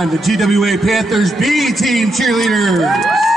On the GWA Panthers B team cheerleaders.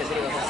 Gracias.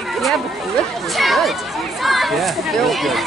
Yeah, but the lift was good. Yeah, the bill good.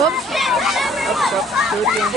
Oops. Oops, oops. Do it again.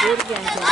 Do it again, John.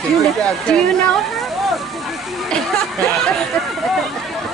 Do you, know, do you know her? ハハハハ!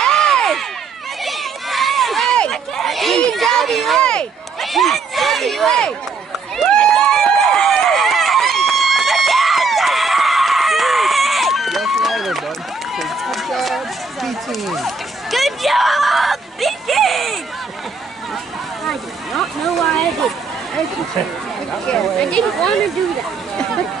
didn't want to do that.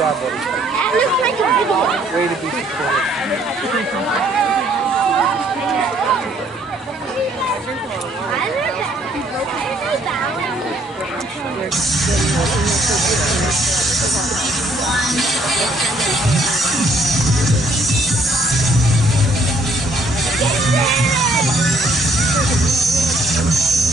job, buddy. That looks like a big one. Way to be supportive.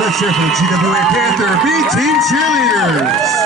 Let's hear from the GWA Panther B Team Cheerleaders.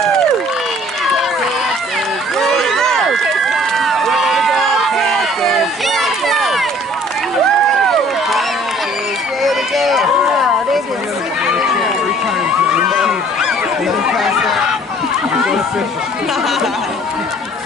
Thank.